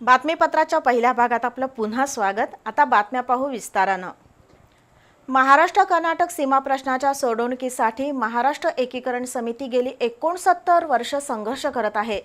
बातमीपत्राच्या पहिल्या भागात आपलं पुन्हा स्वागत. आता बातम्या पाहू विस्तारानं. महाराष्ट्र कर्नाटक सीमा प्रश्नाच्या सोडवणुकीसाठी महाराष्ट्र एकीकरण समिती गेली एकोणसत्तर वर्ष संघर्ष करत आहे.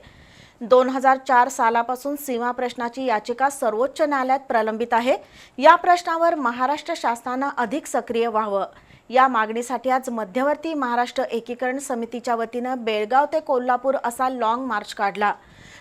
दोन हजार चार सालापासून सीमा प्रश्नाची याचिका सर्वोच्च न्यायालयात प्रलंबित आहे. या प्रश्नावर महाराष्ट्र शासनानं अधिक सक्रिय व्हावं. या मागणीसाठी आज मध्यवर्ती महाराष्ट्र एकीकरण समितीच्या वतीनं बेळगाव ते कोल्हापूर असा लाँग मार्च काढला.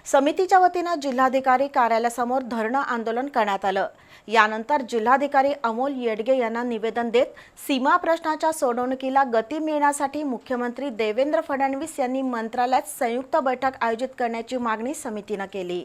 समितीच्या वतीनं जिल्हाधिकारी कार्यालयासमोर धरणं आंदोलन करण्यात आलं. यानंतर जिल्हाधिकारी अमोल येडगे यांना निवेदन देत सीमा प्रश्नाच्या सोडवणुकीला गती मिळण्यासाठी मुख्यमंत्री देवेंद्र फडणवीस यांनी मंत्रालयात संयुक्त बैठक आयोजित करण्याची मागणी समितीनं केली.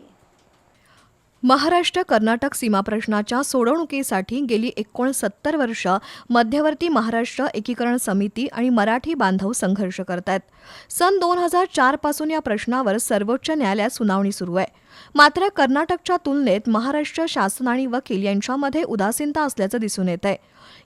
महाराष्ट्र कर्नाटक सीमा प्रश्नाच्या सोडवणुकीसाठी गेली एकोणसत्तर वर्ष मध्यवर्ती महाराष्ट्र एकीकरण समिती आणि मराठी बांधव संघर्ष करत आहेत सन दोन हजार चारपासून या प्रश्नावर सर्वोच्च न्यायालयात सुनावणी सुरू आहे. मात्र कर्नाटकच्या तुलनेत महाराष्ट्र शासन आणि वकील यांच्यामध्ये उदासीनता असल्याचं दिसून येत आहे.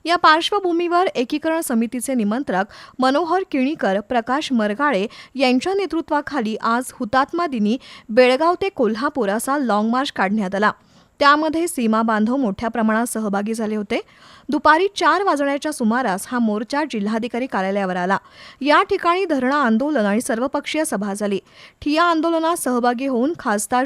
या पार्श्वभूमीवर एकीकरण समितीचे निमंत्रक मनोहर किणीकर प्रकाश मरगाळे यांच्या नेतृत्वाखाली आज हुतात्मा दिनी बेळगाव ते कोल्हापूर असा लाँग मार्च काढण्यात आला. त्यामध्ये सीमा बांधव मोठ्या प्रमाणात सहभागी झाले होते. दुपारी चार वाजण्याच्या सुमारास हा मोर्चा जिल्हाधिकारी कार्यालयावर आला. या ठिकाणी धरणं आंदोलन आणि सर्वपक्षीय सभा झाली. ठिया आंदोलनात सहभागी होऊन खासदार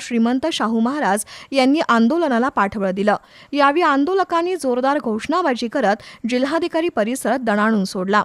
श्रीमंत शाहू महाराज यांनी आंदोलनाला पाठबळ दिलं. यावेळी आंदोलकांनी जोरदार घोषणाबाजी करत जिल्हाधिकारी परिसर दणाणून सोडला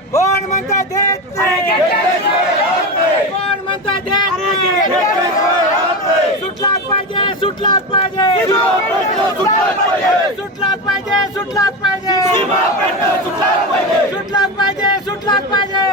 कोण म्हणता देत नाही? कोण म्हणता देत नाही? सुटलाच पाहिजे सुटलाच पाहिजे. सुटलाच पाहिजे सुटलाच पाहिजे. सुटलाच पाहिजे सुटलाच पाहिजे.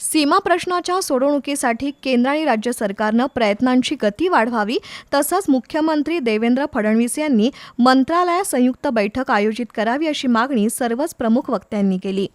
सीमा प्रश्नाच्या सोडवणुकीसाठी केंद्र आणि राज्य सरकारनं प्रयत्नांची गती वाढवावी तसंच मुख्यमंत्री देवेंद्र फडणवीस यांनी मंत्रालयात संयुक्त बैठक आयोजित करावी अशी मागणी सर्वच प्रमुख वक्त्यांनी केली.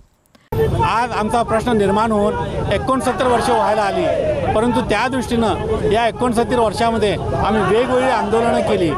आज आमचा प्रश्न निर्माण होऊन एकोणसत्तर वर्ष व्हायला आली. परंतु त्या दृष्टीनं या एकोणसत्तर वर्षामध्ये आम्ही वेगवेगळी आंदोलनं केली.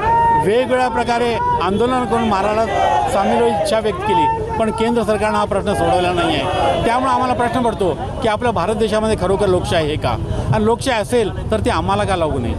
वेगवेगळ्या प्रकारे आंदोलन करून महाराष्ट्रात सामील इच्छा व्यक्त केली. पण केंद्र सरकारनं हा प्रश्न सोडवला नाही आहे त्यामुळे आम्हाला प्रश्न पडतो की आपल्या भारत देशामध्ये खरोखर लोकशाही आहे का? आणि लोकशाही असेल तर ती आम्हाला का लागू नये?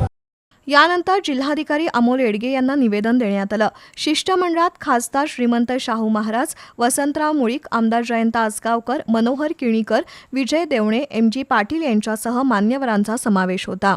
यानंतर जिल्हाधिकारी अमोल येडगे यांना निवेदन देण्यात आलं. शिष्टमंडळात खासदार श्रीमंत शाहू महाराज वसंतराव मुळीक आमदार जयंत आसगावकर मनोहर किणीकर विजय देवणे एम जी पाटील यांच्यासह मान्यवरांचा समावेश होता.